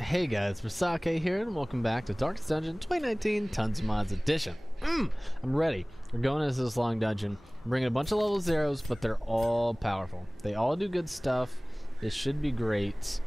Hey guys, Burrsake here, and welcome back to Darkest Dungeon 2019 Tons of Mods Edition. Mm, I'm ready. We're going into this long dungeon. Bringing a bunch of level zeros, but they're all powerful. They all do good stuff. This should be great.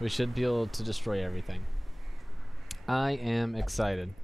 We should be able to destroy everything. I am excited.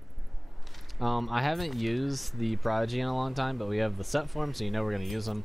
Um, I haven't used the Prodigy in a long time, but we have the set form, so you know we're going to use them.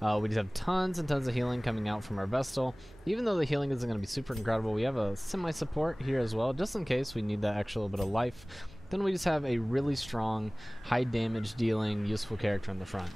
Uh, we just have tons and tons of healing coming out from our Vestal. Even though the healing isn't going to be super incredible, we have a semi-support here as well, just in case we need that extra little bit of life. Then we just have a really strong, high damage dealing, useful character in the front.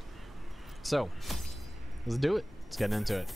So, let's do it. Let's get into it.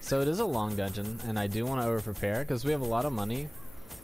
So it is a long dungeon, and I do want to over-prepare, because we have a lot of money.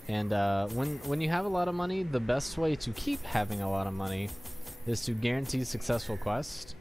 And uh, when, when you have a lot of money, the best way to keep having a lot of money is to guarantee successful quests.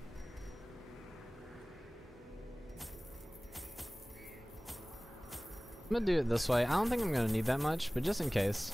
I'm gonna do it this way. I don't think I'm gonna need that much, but just in case.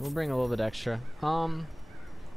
We'll bring a little bit extra. Um,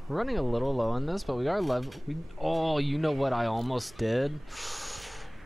we're running a little low on this, but we are level. We oh, you know what I almost did?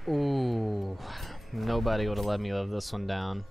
Ooh, nobody would have let me live this one down.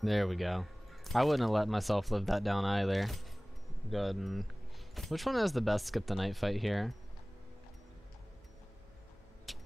There we go. I wouldn't have let myself live that down either. Good. Which one has the best skip the night fight here?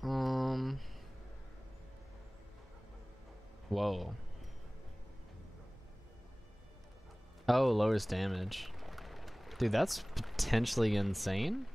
Um. Whoa. Oh, lowers damage. Dude, that's potentially insane.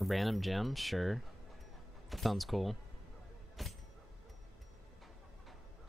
Random gem, sure. Sounds cool.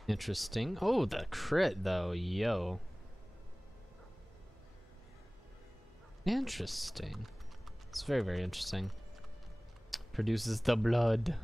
Interesting. Oh, the crit though, yo. Interesting. It's very, very interesting. Produces the blood.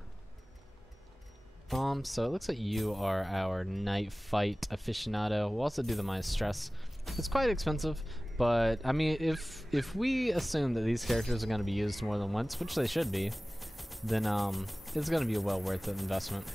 Um, so it looks like you are our night fight aficionado. We'll also do the minus stress. It's quite expensive, but I mean, if if we assume that these characters are going to be used more than once, which they should be, then um, it's going to be a well worth investment.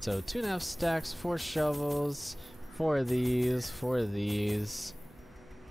So two and a half stacks, four shovels, four of these, four of these,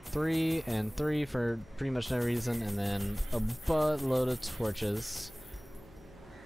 three and three for pretty much no reason, and then a buttload of torches.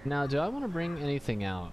Now, do I want to bring anything out?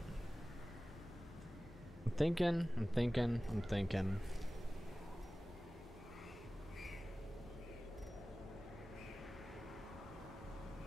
I'm thinking, I'm thinking, I'm thinking.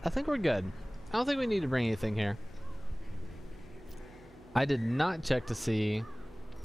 I think we're good. I don't think we need to bring anything here. I did not check to see...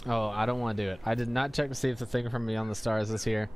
Oh, I don't want to do it. I did not check to see if the thing from Beyond the Stars is here.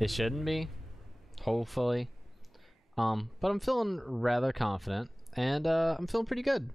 It shouldn't be. Hopefully. Um, but I'm feeling rather confident and uh, I'm feeling pretty good.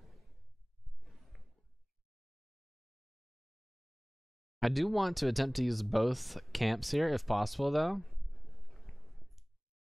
I do want to attempt to use both camps here if possible though.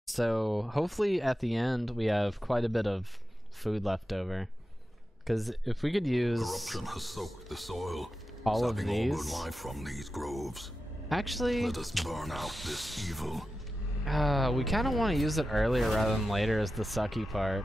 So hopefully at the end we have quite a bit of food left over. Because if we could use corruption has soaked the soil, all of these, all life from these groves. Actually, let us burn out this evil. Uh, we kind of want to use it earlier rather than later is the sucky part.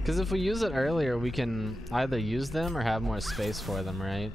Because if we use it earlier, we can either use them or have more space for them, right?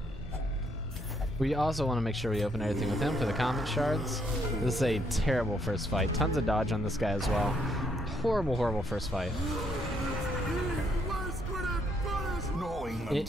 We also want to make sure we open everything with him for the comet shards. This is a terrible first fight. Tons of dodge on this guy as well. Horrible, horrible first fight.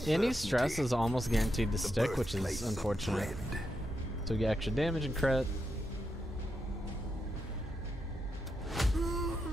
Any stress is almost guaranteed to stick, which is unfortunate. So we get extra damage and crit.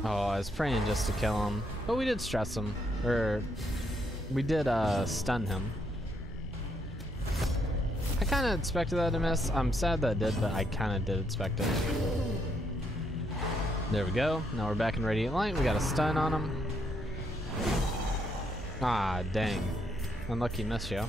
Oh, I was praying just to kill him. But we did stress him. Or, we did uh, stun him. I kind of expected that to miss. I'm sad that it did, but I kind of did expect it. There we go. Now we're back in Radiant Light. We got a stun on him. Ah, dang. Unlucky miss, yo.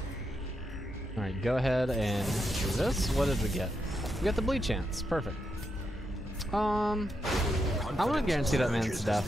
Alright, go ahead and do this. What did we get? We got the bleed chance. Perfect. Um, I want to guarantee that man's death.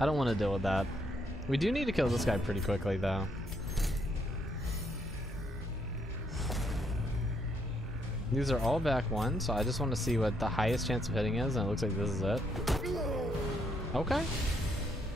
I don't want to deal with that. We do need to kill this guy pretty quickly, though. These are all back one, so I just want to see what the highest chance of hitting is, and it looks like this is it. Okay.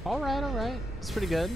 Alright, alright. It's pretty good.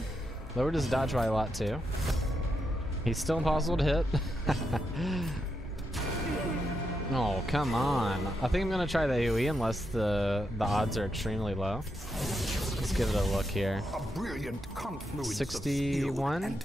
Lowered his dodge by a lot, too. He's still impossible to hit. Oh, come on. I think I'm gonna try the AoE unless the the odds are extremely low. Let's give it a look here. A brilliant confluence 61.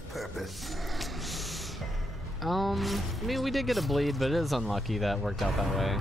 Um, I mean, we did get a bleed, but it is unlucky that worked out that way.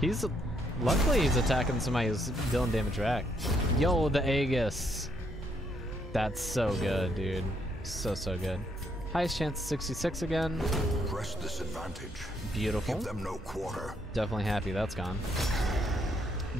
He's, luckily he's attacking somebody who's dealing damage back. Yo, the Aegis. That's so good, dude. So, so good. Highest chance 66 again. Press this advantage. Beautiful. Give them no quarter. Definitely happy that's gone.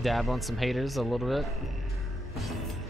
Dab on some haters a little bit.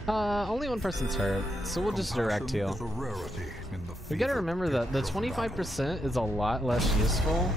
Uh, only one person's hurt, so we'll just direct heal. is a rarity in the We gotta remember that the 25% is a lot less useful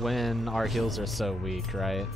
when our heals are so weak, right?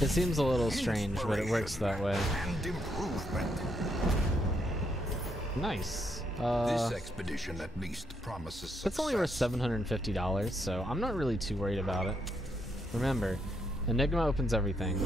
It seems a little strange, but it works that way. Nice. Uh, this expedition at least promises success. it's only worth $750, so I'm not really too worried about it. Remember, Enigma opens everything.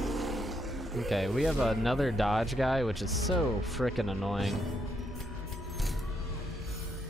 Okay, we have another dodge guy, which is so freaking annoying.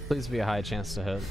Please be a high chance to hit.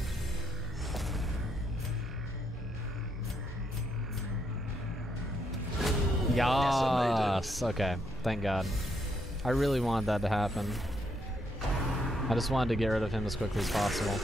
Yes. Okay. Thank God. I really wanted that to happen. I just wanted to get rid of him as quickly as possible.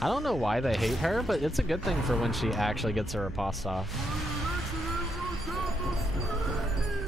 I don't know why they hate her, but it's a good thing for when she actually gets her riposte off.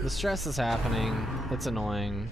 The stress is happening. It's annoying.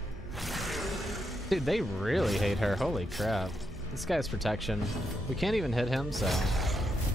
Dude, they really hate her. Holy crap. This guy's protection. We can't even hit him, so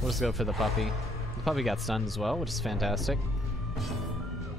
we'll just go for the puppy. The puppy got stunned as well, which is fantastic.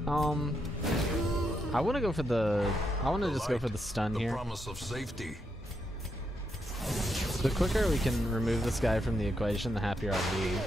Um, I want to go for the. I want to just go for the stun the here. promise of safety. The quicker we can remove this guy from the equation, the happier I'll be.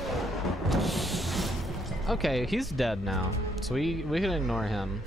Okay, he's dead now, so we we can ignore him.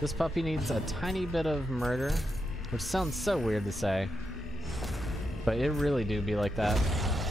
This puppy needs a tiny bit of murder, which sounds so weird to say, but it really do be like that.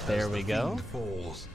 There As we the go. falls,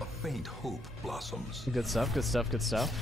a faint hope blossoms. Good stuff, good stuff, good stuff.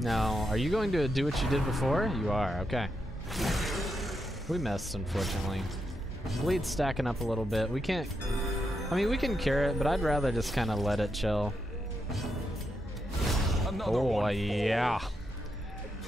Now, are you going to do what you did before? You are, okay. We missed, unfortunately. Bleed's stacking up a little bit. We can't... I mean, we can cure it, but I'd rather just kind of let it chill. Another Oh, one yeah.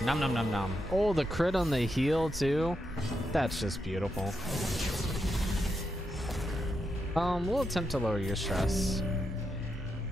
Nom nom nom nom. Oh, the crit on the heal, too. That's just beautiful. Um, we'll attempt to lower your stress.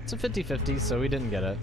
It's a 50-50, so we didn't get it.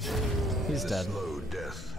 He's dead. slow death.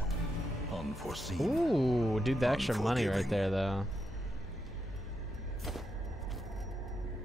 Unforeseen. Ooh, dude, the extra money right there, though.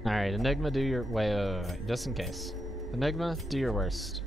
Alright, Enigma, do your... Wait, wait, wait, wait, just in case. Enigma, do your worst.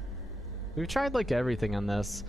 We've tried, like, everything on this.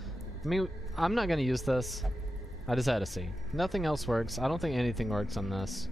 I mean, I'm not gonna use this. I just had to see. Nothing else works. I don't think anything works on this.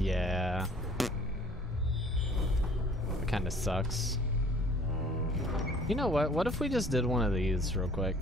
Yeah. It kinda sucks. You know what? What if we just did one of these real quick?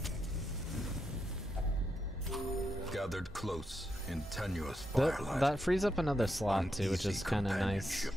Gathered close in tenuous That, firelight. that frees up another slot too, which is kind of nice.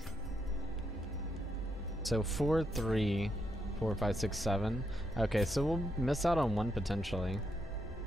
So four, three, four, five, six, seven. Okay, so we'll miss out on one potentially.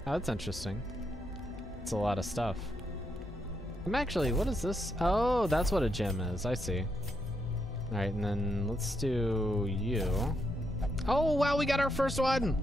Oh, that's interesting. It's a lot of stuff. I'm actually, what is this? Oh, that's what a gem is. I see. All right, and then let's do you. Oh, wow, we got our first one.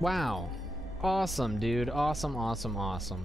Wow. Awesome, dude. Awesome, awesome, awesome.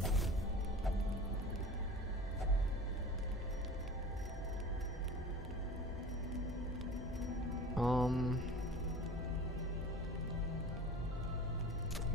Um.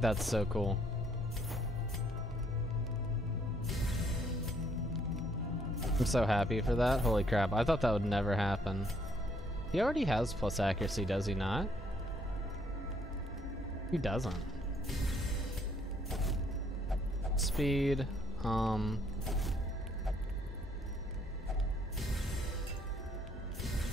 That's so cool. I'm so happy for that. Holy crap. I thought that would never happen. He already has plus accuracy, does he not? He doesn't. Speed, um...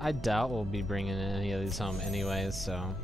I doubt we'll be bringing any of these home anyways, so...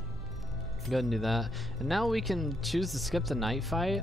Go ahead and do that. And now we can choose to skip the night fight,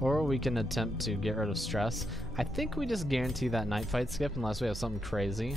or we can attempt to get rid of stress. I think we just guarantee that night fight skip unless we have something crazy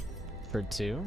for two.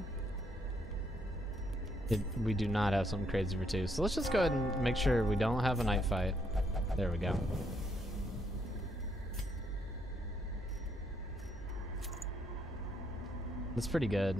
It, we do not have something crazy for two. So let's just go ahead and make sure we don't have a night fight. There we go. That's pretty good.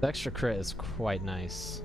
The extra crit is quite nice.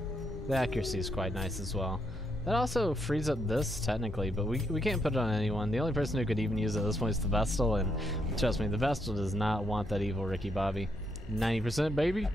The accuracy is quite nice as well. That also frees up this, technically, but we, we can't put it on anyone. The only person who could even use it at this point is the Vestal, and trust me, the Vestal does not want that evil Ricky Bobby. 90% baby!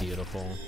Beautiful.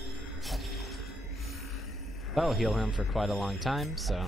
That'll heal him for quite a long time, so...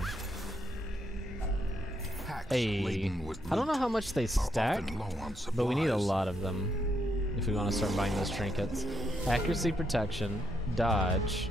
Hey, I don't know how much they stack, often low on but we need a lot of them if we want to start buying those trinkets. Accuracy, protection, dodge.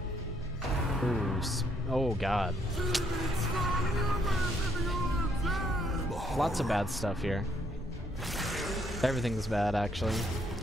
Ooh, oh god. Lots of bad stuff here. Everything's bad actually.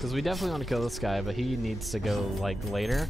Because we definitely want to kill this guy, but he needs to go like later.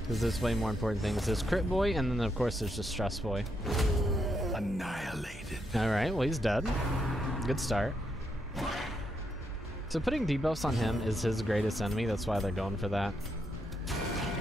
Because there's way more important things. There's Crit Boy, and then of course there's just Stress Boy. Annihilated. Alright, well he's dead. Good start. So putting debuffs on him is his greatest enemy, that's why they're going for that.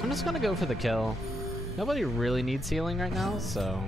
I'm just gonna go for the kill. Nobody really needs healing right now, so...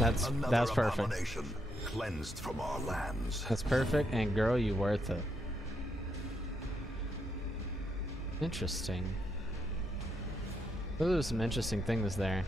That's Another that's perfect. Cleansed from our lands. That's perfect, and girl, you worth it. Interesting. Those are some interesting things there.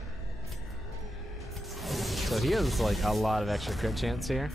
So he has like a lot of extra crit chance here.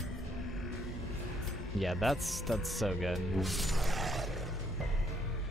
Yeah, that's that's so good.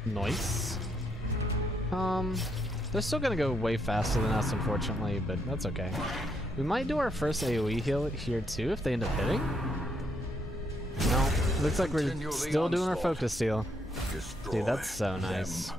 Nice. Um, they're still gonna go way faster than us, unfortunately, but that's okay. We might do our first AoE heal here too if they end up hitting. No, looks like we're still doing our focus steal. Destroy Dude, that's so nice.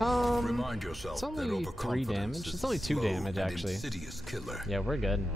Um, Remind yourself it's only three damage. It's only two damage, actually. Yeah, we're good.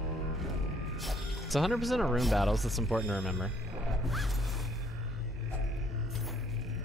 It's 100% of room battles. That's important to remember.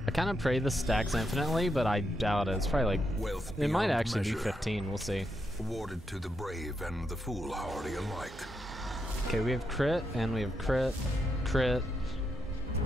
I kind of pray this stacks infinitely, but I doubt it. It's probably like Wealth it might actually be 15. We'll see. Awarded to the brave and the foolhardy alike. Okay, we have crit and we have crit, crit.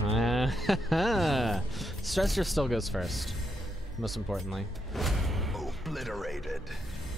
Stressor still goes first. Most importantly, Obliterated.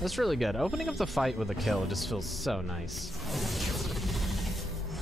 that's really good. Opening up the fight with a kill just feels so nice.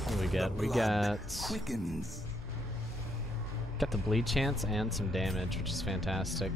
What do we get? We got quickens. Got the bleed chance and some damage, which is fantastic.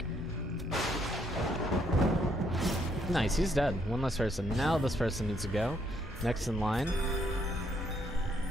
Nice, he's dead. One less person. Now this person needs to go. Next in line.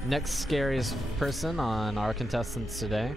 Next scariest person on our contestants today.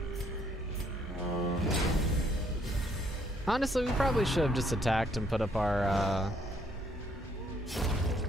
Honestly, we probably should have just attacked and put up our, uh...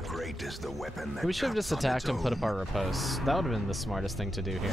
Great is the weapon that We should have just attacked and put up our riposte. That would have been the smartest thing to do here.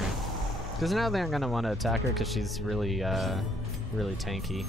Because now they aren't going to want to attack her because she's really, uh, really tanky.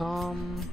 Um,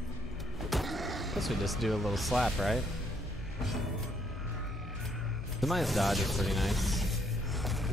I guess we just do a little slap, right? The minus dodge is pretty nice.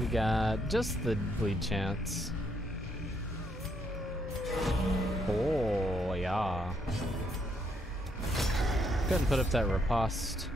We got just the bleed chance. Oh, yeah. Go ahead and put up that riposte.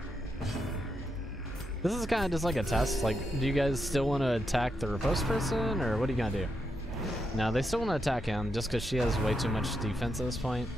This is kind of just like a test. Like, do you guys still want to attack the riposte person, or what are you gonna do? No, they still want to attack him just because she has way too much defense at this point.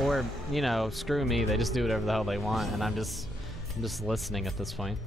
Or, you know, screw me, they just do whatever the hell they want, and I'm just, I'm just listening at this point.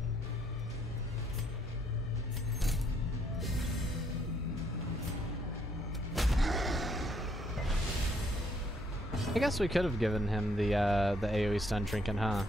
I guess we could have given him the uh, the AoE stun trinket, huh?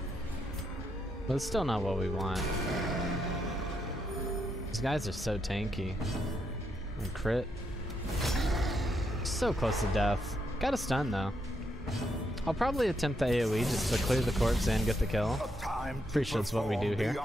But it's still not what we want. These guys are so tanky. And crit. So close to death. Got a stun though. I'll probably attempt the AoE just to clear the corpse and get the kill. Pretty sure that's what we do here.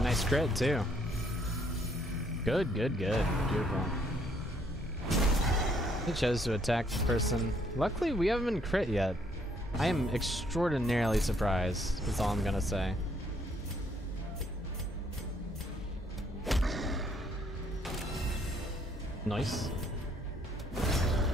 Nice crit too. Good, good, good. Beautiful. He chose to attack the person. Luckily, we haven't been crit yet. I am extraordinarily surprised, is all I'm gonna say. Nice.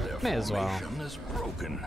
Their May as well. is broken.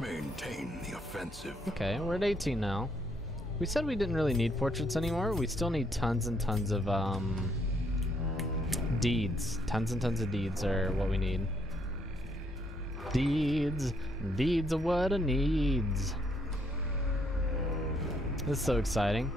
Maintain the offensive. Okay, we're at 18 now. We said we didn't really need portraits anymore. We still need tons and tons of um, deeds. Tons and tons of deeds are what we need. Deeds, deeds are what it needs. This is so exciting.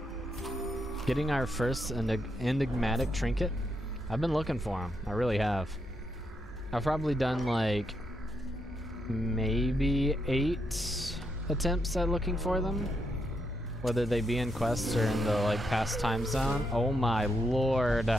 Getting our first enig enigmatic trinket. I've been looking for them. I really have. I've probably done like maybe eight attempts at looking for them. Whether they be in quests or in the like past time zone. Oh my lord.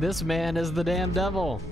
This man is the damn devil.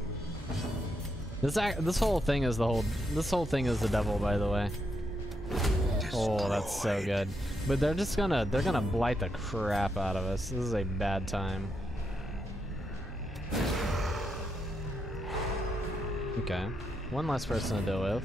This act, this whole thing is the whole this whole thing is the devil by the way. Oh, that's so good. But they're just gonna they're gonna blight the crap out of us. This is a bad time. Okay. One less person to deal with.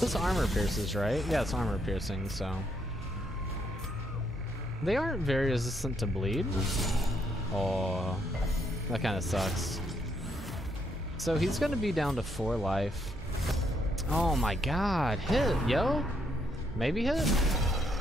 This armor pierces, right? Yeah, it's armor piercing, so. They aren't very resistant to bleed. Oh, that kind of sucks. So he's gonna be down to four life. Oh my god, hit, yo! Maybe hit?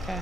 Okay.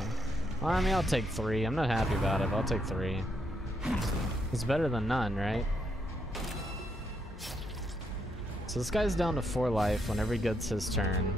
Well, I mean, I'll take three. I'm not happy about it, but I'll take three. It's better than none, right? So this guy's down to four life whenever he gets his turn.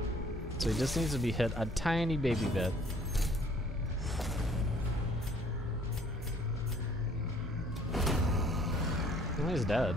So he just needs to be hit a tiny baby bit. Well, he's dead.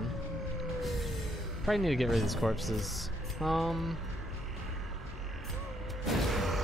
Probably need to get rid of these corpses. Um,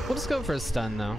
we'll just go for a stun though.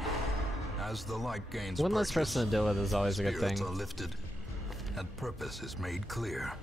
As the light gains One less person to deal with is always a good thing. are lifted, and purpose is made clear.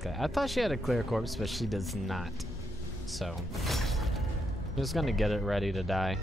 Okay, I thought she had a clear corpse, but she does not. So, I'm just gonna get it ready to die.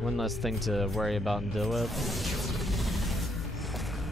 One less thing to worry about and deal with.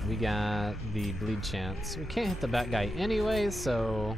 We got the bleed chance. We can't hit the bat guy anyway, so.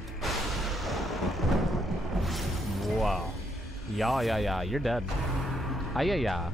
Wow. Yeah, yeah, yeah. You're dead. Ah, yeah, yeah.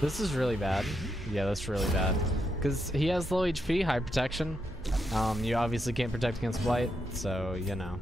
This is really bad. Yeah, that's really bad. Because he has low HP, high protection. Um, you obviously can't protect against blight, so you know.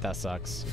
That sucks.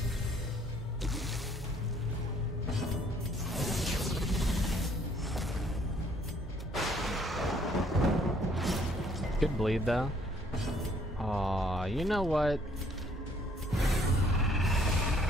Good bleed though. Aw, you know what?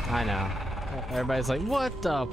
I know. Everybody's like, what the?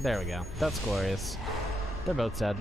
There we go. That's glorious. They're both dead.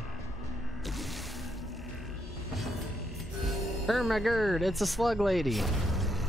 Ermagerd, it's a slug lady.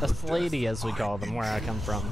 A slady, as we call them, where I come from.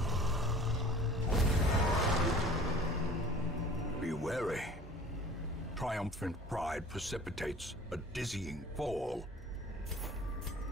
Triumphant pride precipitates a dizzying fall.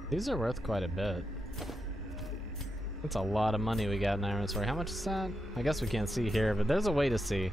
These are worth quite a bit. That's a lot of money we got in our inventory. How much is that? I guess we can't see here, but there's a way to see.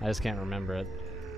I just can't remember it.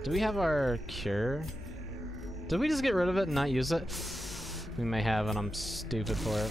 Do we have our cure? Did we just get rid of it and not use it? We may have, and I'm stupid for it.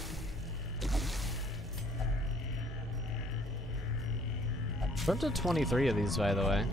We're up to 23 of these, by the way.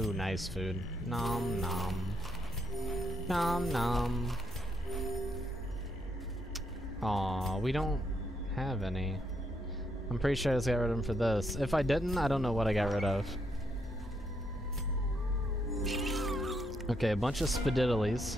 Ooh, nice food. Nom nom. Nom nom. Aw, we don't have any. I'm pretty sure I just got rid of them for this. If I didn't, I don't know what I got rid of. Okay, a bunch of spadiddlies.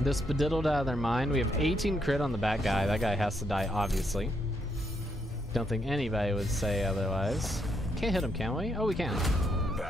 They're spadiddled out of their mind. We have 18 crit on the bat guy. That guy has to die, obviously. Don't think anybody would say otherwise. Can't hit him, can we? Oh, we can.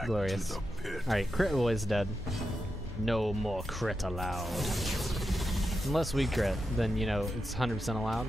Back Glorious. to the pit. Alright, crit boy's dead. No more crit allowed. Unless we crit, then, you know, it's 100% allowed.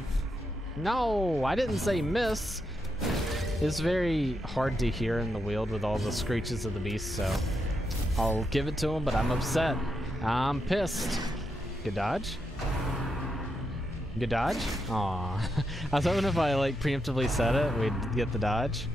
No, I didn't say miss. It's very hard to hear in the wield with all the screeches of the beast, so I'll give it to him, but I'm upset. I'm pissed. Good dodge. Good dodge? Aw. I was hoping if I like preemptively said it, we'd get the dodge.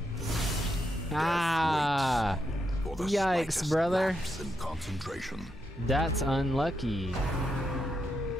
Ah, For the Yikes, brother. in concentration. that's unlucky.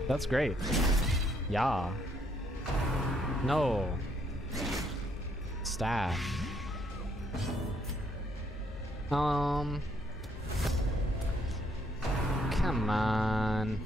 That's great. Yeah. No. Stop. Um. Come on.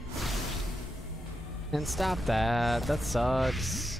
And stop that. That sucks.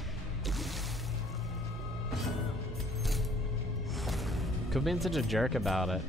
Quit being such a jerk about it.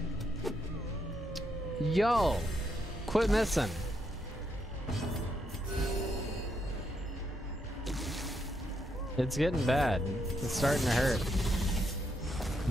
Yo! Quit missing. It's getting bad. It's starting to hurt.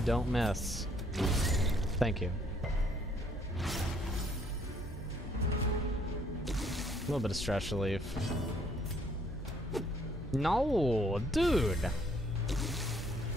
Don't miss. Thank you. A little bit of stress relief. No, dude.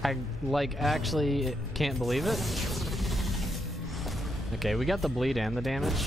I, like, actually can't believe it. Okay, we got the bleed and the damage.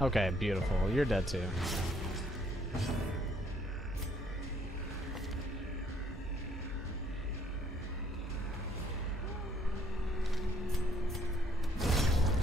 Okay, beautiful. You're dead too.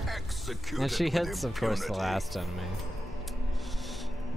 Executed And she hits, of course, the last enemy.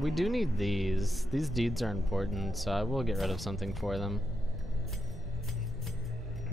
We do need these. These deeds are important, so I will get rid of something for them.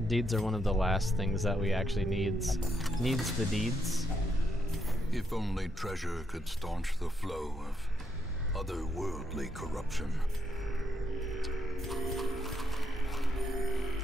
Deeds are one of the last things that we actually needs. Needs the deeds. If only treasure could staunch the flow of otherworldly corruption.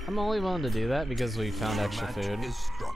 I'm only willing to do that because we found extra food.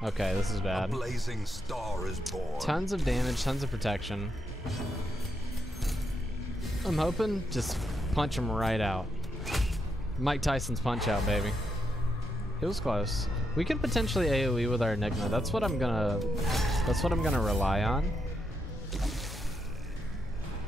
Okay, this is bad. is. Tons of damage, tons of protection. I'm hoping just punch him right out. Mike Tyson's punch out, baby. It was close. We could potentially AoE with our Enigma. That's what I'm gonna. That's what I'm gonna rely on.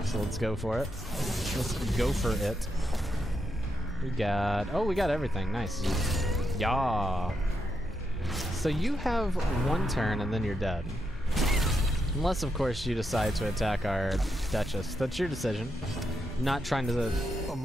So let's go for it. Let's go for it. We got. Oh, we got everything. Nice. Yeah. So you have one turn and then you're dead. Unless, of course, you decide to attack our Duchess. That's your decision. Not trying to,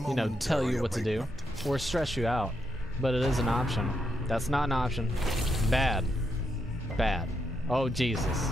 you know, tell you what to do or stress you out. But it is an option. That's not an option. Bad. Bad. Oh, Jesus.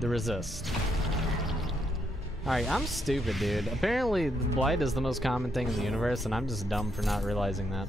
The resist. Alright, I'm stupid, dude. Apparently, Blight is the most common thing in the universe, and I'm just dumb for not realizing that.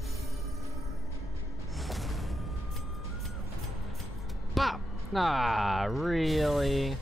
Bop! Ah, really?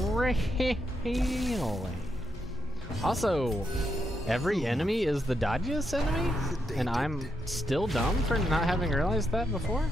Really? Also, every enemy is the dodgiest enemy? And I'm still dumb for not having realized that before?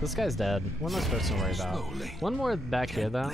This guy's dead. What am I supposed to worry about? One more back here, though.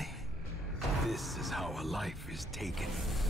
This is how a life is taken.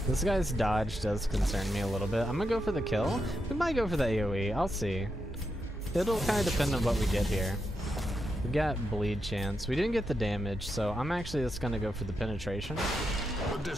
This guy's dodge does concern me a little bit. I'm gonna go for the kill. We might go for the AoE. I'll see. It'll kind of depend on what we get here. We got bleed chance. We didn't get the damage, so I'm actually just gonna go for the penetration.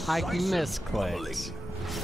I misclicked.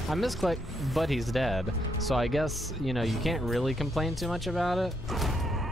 I misclicked, but he's dead. So I guess, you know, you can't really complain too much about it.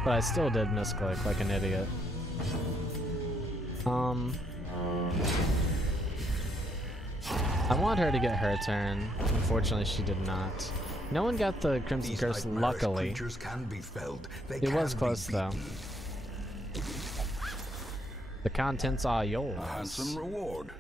But I still did misclick like an idiot. Um... I want her to get her turn. Unfortunately, she did not. No one got the Crimson These Curse, luckily. can be felled. They It was close, though. The contents are yours. A handsome reward.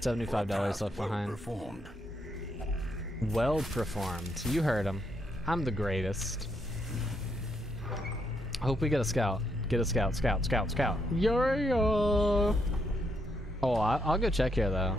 $75 Task left well behind. performed. Well performed. You heard him. I'm the greatest. I hope we get a scout. Get a scout, scout, scout, scout. Yo yo. Oh, I, I'll go check here though,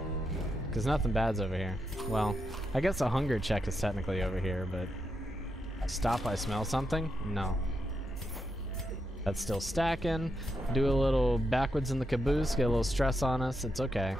cause nothing bad's over here. Well, I guess a hunger check is technically over here, but stop. I smell something. No. That's still stacking. Do a little backwards in the caboose. Get a little stress on us. It's okay.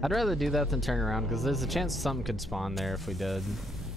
I'd rather do that than turn around because there's a chance something could spawn there if we did.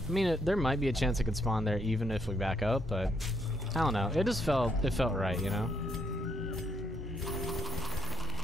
I mean, it, there might be a chance it could spawn there even if we back up, but I don't know. It just felt it felt right, you know.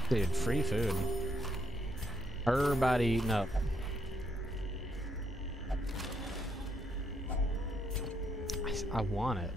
Dude, free food. Everybody eating up. I want it.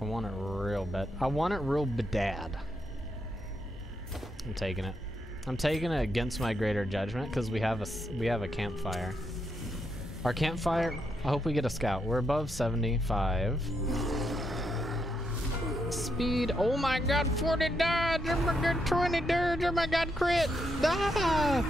I want it real bad. I want it real bad. I'm taking it. I'm taking it against my greater judgment because we have a s- we have a campfire. Our campfire. I hope we get a scout. We're above 75. Speed. Oh my God! 40 dodge. Oh my God! 20 dodge. Oh my God! Crit. Ah!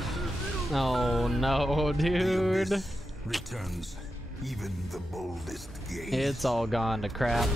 Oh no, dude. Returns even the boldest gaze. It's all gone to crap.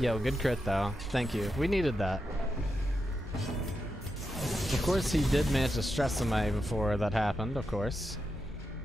Yo, good crit though. Thank you. We needed that. Of course, he did manage to stress somebody before that happened, of course.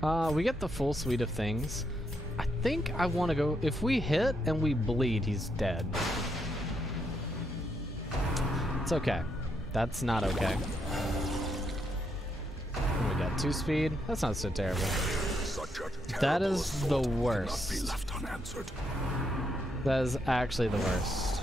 Uh, we get the full suite of things. I think I want to go... If we hit and we bleed, he's dead. It's okay. That's not okay. We got two speed. That's not so terrible. That is the worst. That is actually the worst.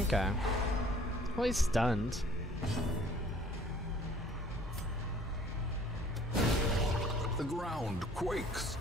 Okay. Well, he's stunned. The ground quakes.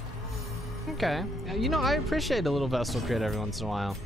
Okay. Uh, you know, I appreciate a little Vestal crit every once in a while.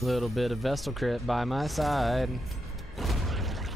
A little bit of Vestal crit by my side.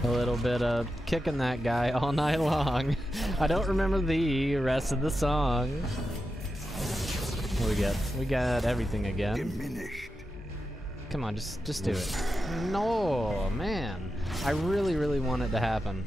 A little bit of kicking that guy all night long. I don't remember the rest of the song. What we get? We got everything again. Diminished. Come on, just just do it. No, man. I really, really want it to happen.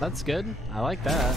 That's good. I like that.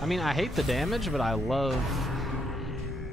I mean, I hate the damage, but I love...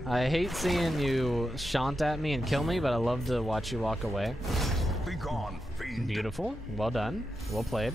I hate seeing you shant at me and kill me, but I love to watch you walk away. Be gone, fiend. Beautiful. Well done. Well played.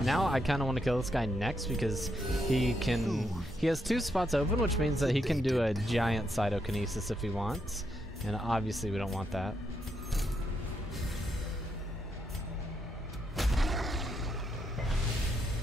Now I kind of want to kill this guy next because he can... He has two spots open, which means that he can do a giant cytokinesis if he wants. And obviously we don't want that.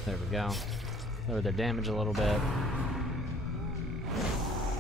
There we go. Lower their damage a little bit.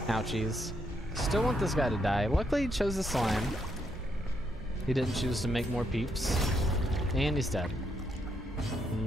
Ouchies. Still want this guy to die. Luckily he chose the slime. He didn't choose to make more peeps. And he's dead.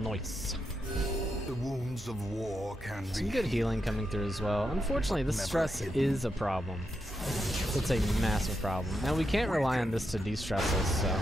Nice. The wounds of war can Some be good healing coming through as well. Unfortunately, this stress hidden. is a problem. It's a massive problem. Now, we can't rely on this to de-stress us, so...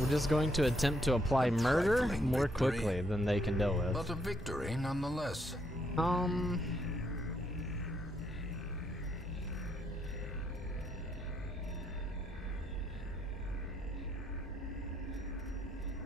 We're just going to attempt to apply murder more quickly than they can deal with. but a victory nonetheless. Um...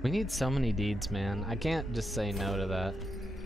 We need so many deeds, man. I can't just say no to that.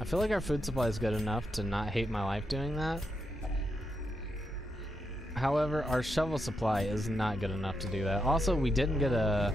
I feel like our food supply is good enough to not hate my life doing that. However, our shovel supply is not good enough to do that. Also, we didn't get a...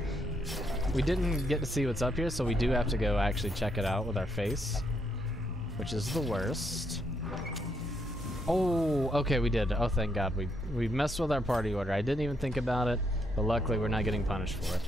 We didn't get to see what's up here, so we do have to go actually check it out with our face. Which is the worst. Oh, okay, we did. Oh, thank God. We, we messed with our party order. I didn't even think about it, but luckily we're not getting punished for it.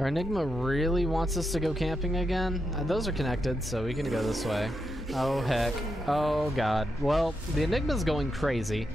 Our Enigma really wants us to go camping again. Uh, those are connected, so we can go this way. Oh, heck. Oh, God. Well, the Enigma's going crazy.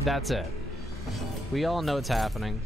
That's it. We all know it's happening.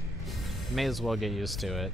May as well get used to it.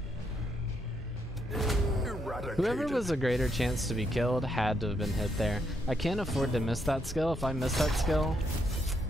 Whoever was a greater chance to be killed had to have been hit there. I can't afford to miss that skill. If I miss that skill,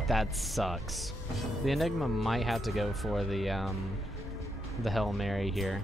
that sucks. The Enigma might have to go for the, um, the Hail Mary here.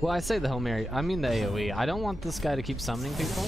Well, I say the Hail Mary, I mean the AoE. I don't want this guy to keep summoning people.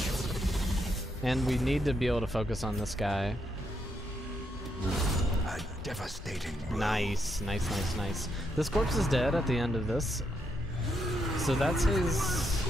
And we need to be able to focus on this guy. A devastating blow. Nice, nice, nice, nice. This corpse is dead at the end of this. So that's his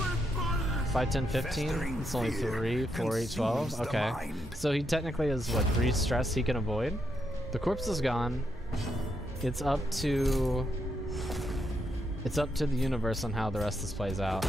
5, 10, 15. It's only 3, 4, 8, 12. Okay. So he technically has, what, 3 stress he can avoid? The corpse is gone. It's up to... It's up to the universe on how the rest of this plays out.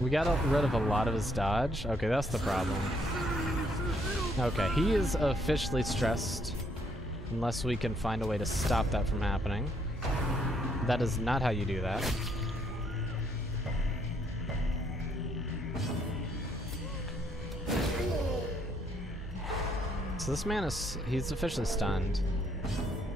We got rid of a lot of his dodge. Okay, that's the problem. Okay, he is officially stressed. Unless we can find a way to stop that from happening. That is not how you do that. So this man is, he's officially stunned.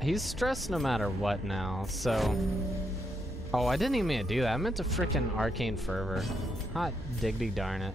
He's stressed no matter what now, so... Oh, I didn't even mean to do that. I meant to frickin' Arcane Fervor. Hot diggity darn it.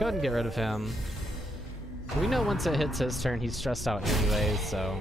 Go ahead and get rid of him. We know once it hits his turn, he's stressed out anyway, so...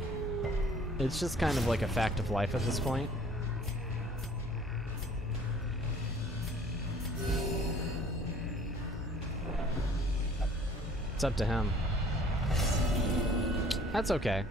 It's just kind of like a fact of life at this point. It's up to him. That's okay.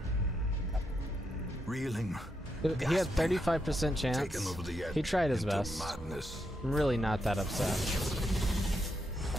Reeling. He had 35% chance. Taken over the edge He tried his best. Madness. I'm really not that upset.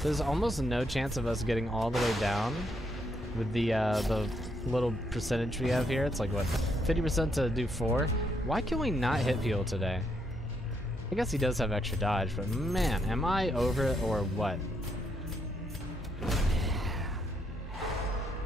There's almost no chance of us getting all the way down with the uh, the little percentage we have here. It's like what, 50% to do four. Why can we not hit people today? I guess he does have extra dodge, but man, am I over it or what?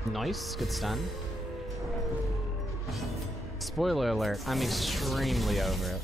Nice, good stun. Spoiler alert, I'm extremely over it.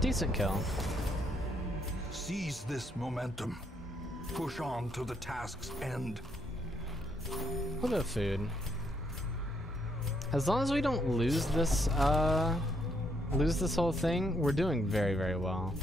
Decent kill. Seize this momentum. Push on to the task's end. A little bit of food. As long as we don't lose this, uh, lose this whole thing, we're doing very, very well.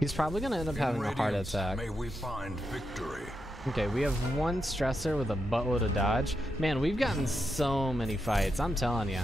He's probably gonna end up In having a heart attack. May we find victory. Okay, we have one stressor with a buttload of dodge. Man, we've gotten so many fights, I'm telling you.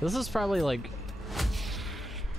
This is probably like...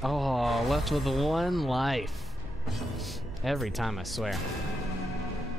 Oh, left with one life. Every time, I swear.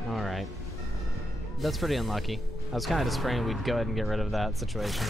Alright. That's pretty unlucky. I was kind of just praying we'd go ahead and get rid of that situation.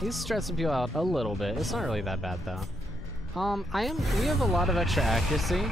He's stressing people out a little bit. It's not really that bad, though. Um, I am. We have a lot of extra accuracy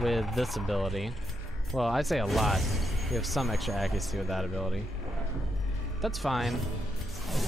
with this ability. Well, I'd say a lot. We have some extra accuracy with that ability. That's fine.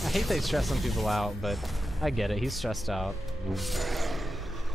I hate they stress some people out, but I get it. He's stressed out.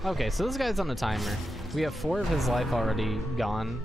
Okay, so this guy's on a timer. We have four of his life already gone.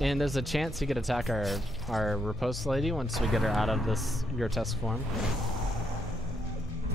And there's a chance he could attack our, our riposte lady once we get her out of this grotesque form.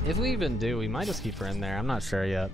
If we even do, we might just keep her in there. I'm not sure yet.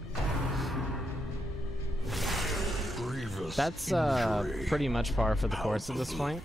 That's uh, pretty much par for the course at this point.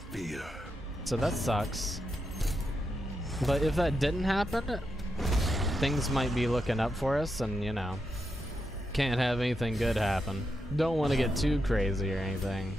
So that sucks. But if that didn't happen, things might be looking up for us, and you know, can't have anything good happen. Don't want to get too crazy or anything.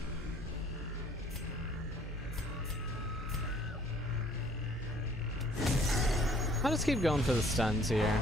I'll just keep going for the stuns here.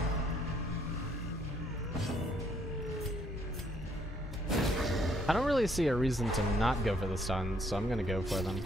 I don't really see a reason to not go for the stuns, so I'm gonna go for them.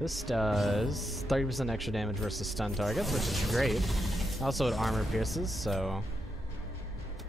This does 30% extra damage versus stun targets, which is great. Also, it armor pierces, so...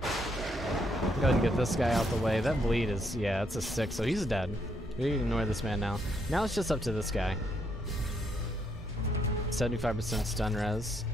Go ahead and get this guy out the way. That bleed is, yeah, it's a 6, so he's dead. We ignore this man now. Now it's just up to this guy. 75% stun res.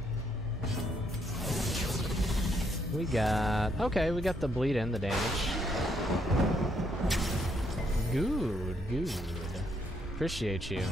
We got... Okay, we got the bleed and the damage. Good, good. Appreciate you.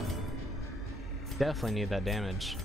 Definitely need that damage.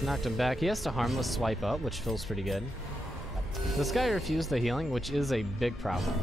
Knocked him back. He has to harmless swipe up, which feels pretty good. This guy refused the healing, which is a big problem.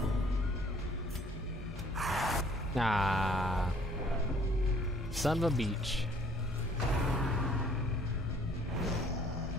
Ah. Son of a beach.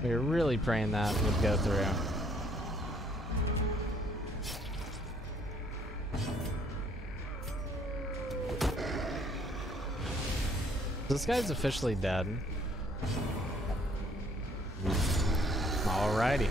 We were really praying that would go through. This guy's officially dead. Alrighty.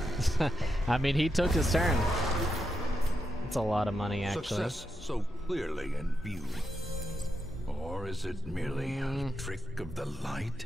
I mean, he took his turn. It's a lot of money, actually. Success so clearly in view. Or is it merely a hmm. trick of the light?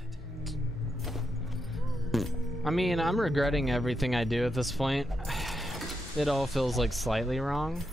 I mean, I'm regretting everything I do at this point. It all feels like slightly wrong.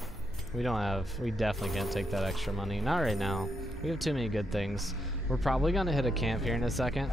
We don't have, we definitely can't take that extra money. Not right now. We have too many good things. We're probably gonna hit a camp here in a second.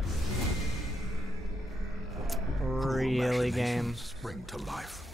Really, game? Spring to life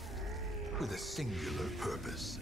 with a singular purpose.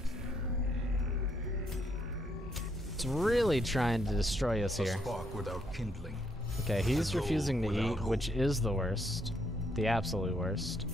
It's really trying to destroy us here. spark without kindling. Okay, he's refusing to eat, hope. which is the worst. The absolute worst.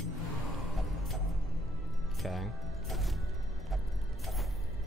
Okay.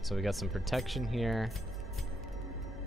So we got some protection here.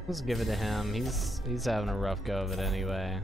Let's give it to him. He's he's having a rough go of it anyway.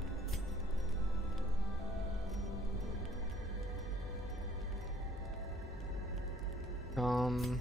Um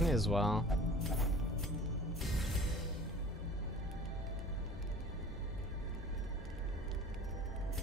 as well.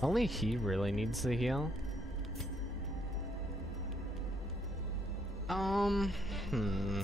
Only he really needs the heal. Um, hmm.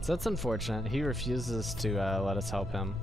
So that's unfortunate. He refuses to uh, let us help him.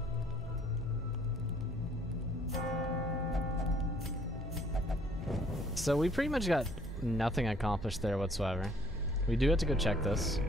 So we pretty much got nothing accomplished there whatsoever. We do have to go check this.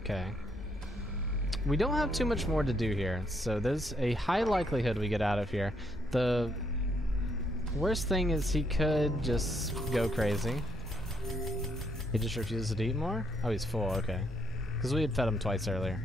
Okay. We don't have too much more to do here, so there's a high likelihood we get out of here. The worst thing is he could just go crazy. He just refuses to eat more? Oh, he's full, okay. Because we had fed him twice earlier.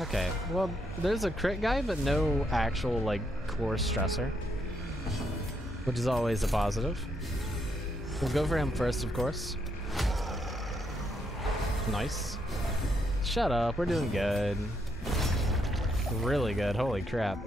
Okay, well, there's a crit guy, but no actual, like, core stressor. Which is always a positive. We'll go for him first, of course. Nice. Shut up, we're doing good. Really good, holy crap.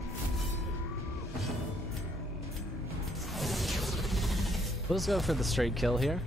Let's go for the straight kill here.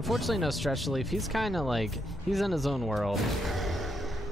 Unfortunately, no stretch leaf. He's kind of like, he's in his own world.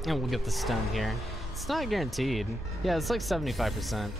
And we'll get the stun here. It's not guaranteed. Yeah, it's like 75%.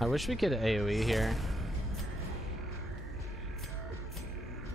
I wish we could AoE here.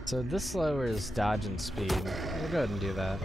So this lowers dodge and speed. We'll go ahead and do that.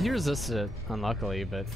He resisted it, unluckily, but...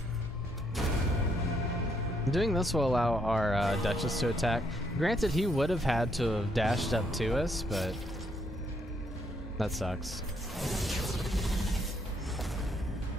Doing this will allow our uh, Duchess to attack. Granted, he would have had to have dashed up to us, but... That sucks.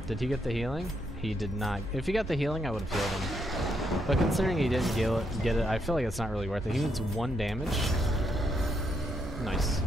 Did he get the healing? He did not. If he got the healing, I would have healed him. But considering he didn't get it, get it, I feel like it's not really worth it. He needs one damage. Nice.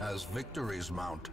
As victories mount,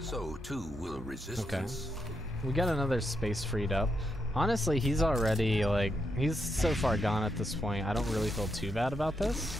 so too will resistance. Okay. We got another space freed up. Honestly, he's already, like, he's so far gone at this point, I don't really feel too bad about this.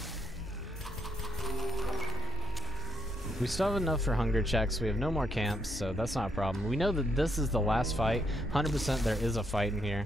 We still have enough for hunger checks. We have no more camps, so that's not a problem. We know that this is the last fight. 100% there is a fight in here.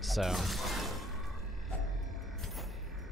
So,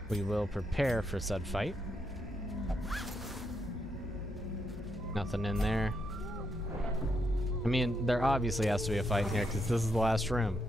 we will prepare for said fight. Nothing in there. I mean, there obviously has to be a fight in here because this is the last room.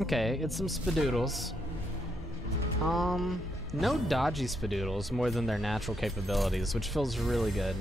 Okay, it's some spadoodles. Um, no dodgy spadoodles more than their natural capabilities, which feels really good.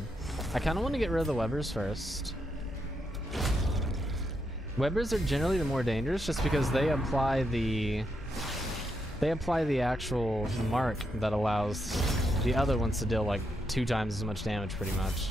I kind of want to get rid of the webbers first. Webbers are generally the more dangerous just because they apply the they apply the actual mark that allows the other ones to deal like two times as much damage pretty much.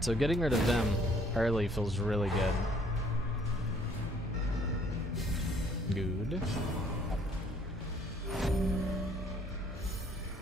So getting rid of them early feels really good. Good.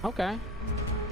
Okay.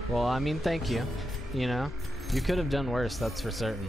Well, I mean, thank you. You know, you could have done worse, that's for certain.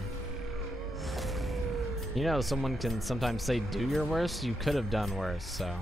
You know, someone can sometimes say do your worst, you could have done worse, so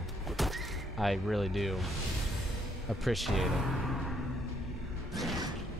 I really do appreciate it.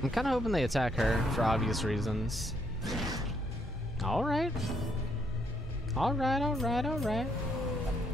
I'm kind of hoping they attack her for obvious reasons. Alright. Alright, alright, alright.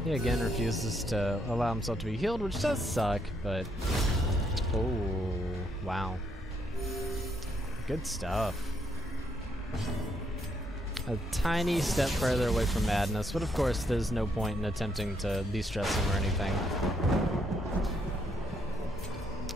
He again refuses to allow himself to be healed, which does suck, but... Oh, wow. Good stuff. A tiny step further away from madness, but of course there's no point in attempting to de-stress him or anything.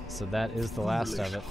So that is the last of it.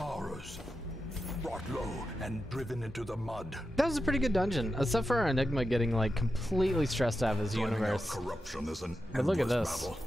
Brought low and driven into the mud. That was a pretty good dungeon, except for our Enigma getting like completely stressed out of his universe. corruption is an But look at this. battle,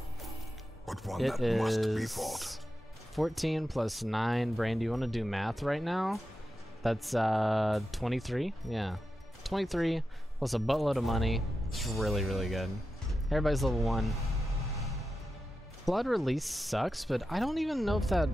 but one It that must be fought. 14 plus 9. Brain, do you want to do math right now? That's uh 23? Yeah. 23 plus a buttload of money. It's really, really good. Everybody's level 1. Blood release sucks, but I don't even know if that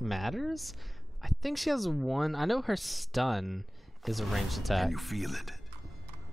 matters. I think she has one. I know her stun is a ranged attack. Can you feel it?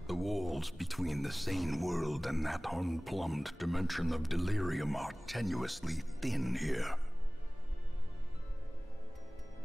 The walls between the sane world and that unplumbed dimension of delirium are tenuously thin here.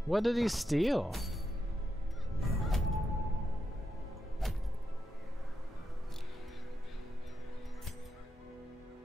What did he steal?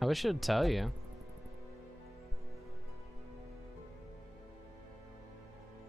I wish it would tell you.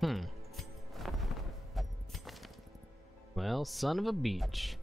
Hmm. Well, son of a beach.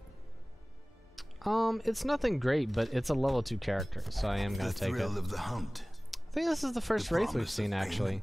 Um, it's nothing great, but it's a level 2 character, so I am going to take it. of the hunt. I think this is the first the wraith we've seen, actually.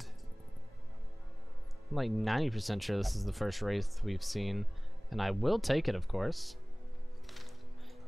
I'm like 90% sure this is the first wraith we've seen. And I will take it, of course.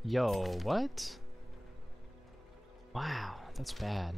Yo, what? Wow, that's bad.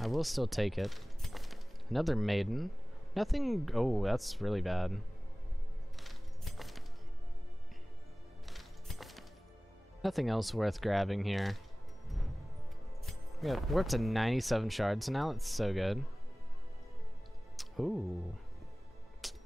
I will still take it. Another maiden. Nothing... Oh, that's really bad. Nothing else worth grabbing here. Yeah, we're up to 97 shards now. That's so good. Ooh.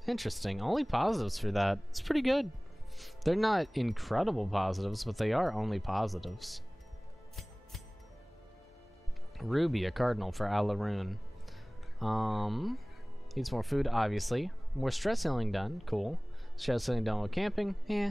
Interesting. Only positives for that. It's pretty good. They're not incredible positives, but they are only positives. Ruby, a cardinal for Alaroon. Um, needs more food, obviously. More stress healing done. Cool. Stress healing done with camping. Eh.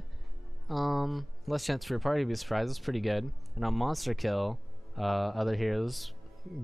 Um, less chance for your party to be surprised. That's pretty good. And on monster kill, uh, other heroes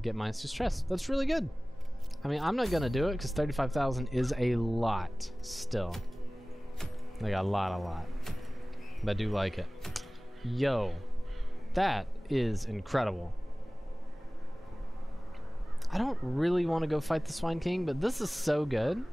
get minus two stress. That's really good. I mean, I'm not gonna do it because 35,000 is a lot still. Like a lot, a lot. But I do like it. Yo, that is incredible. I don't really want to go fight the Swine King, but this is so good.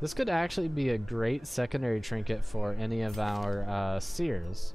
This could actually be a great secondary trinket for any of our uh, seers.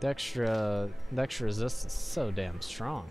The extra, the extra resist is so damn strong.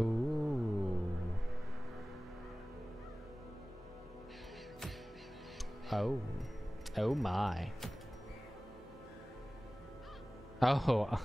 Ooh. Oh. Oh my. Oh,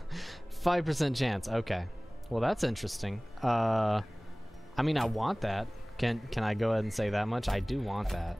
5% chance. Okay. Well, that's interesting. Uh, I mean, I want that. Can can I go ahead and say that much? I do want that.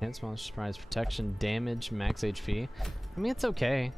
Enhanced monster surprise protection, damage, max HP. I mean, it's okay.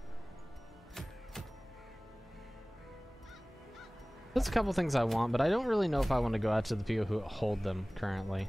There's a couple things I want, but I don't really know if I want to go out to the people who hold them currently.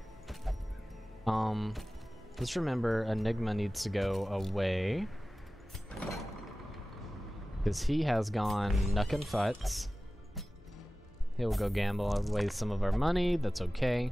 Um, let's remember Enigma needs to go away. Because he has gone nuck and futs. He'll go gamble away some of our money. That's okay.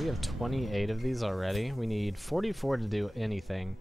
We have 28 of these already. We need 44 to do anything,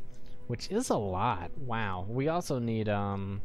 which is a lot. Wow. We also need um,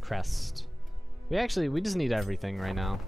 crest. We actually, we just need everything right now.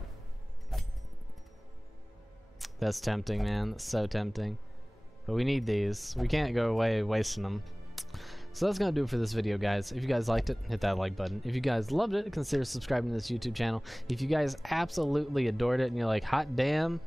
That's tempting, man. That's so tempting. But we need these. We can't go away wasting them. So that's going to do it for this video, guys. If you guys liked it, hit that like button. If you guys loved it, consider subscribing to this YouTube channel. If you guys absolutely adored it and you're like, hot damn,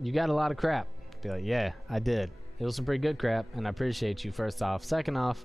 you got a lot of crap. Be like, yeah, I did. It was some pretty good crap, and I appreciate you, first off. Second off,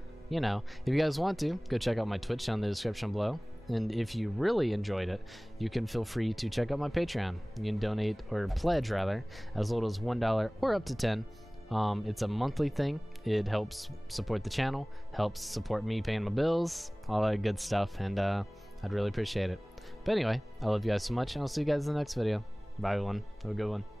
you know, if you guys want to, go check out my Twitch down in the description below. And if you really enjoyed it, you can feel free to check out my Patreon. You can donate, or pledge rather, as little as $1 or up to 10 um, It's a monthly thing. It helps support the channel, helps support me paying my bills, all that good stuff, and uh, I'd really appreciate it. But anyway, I love you guys so much, and I'll see you guys in the next video. Bye, everyone. Have a good one.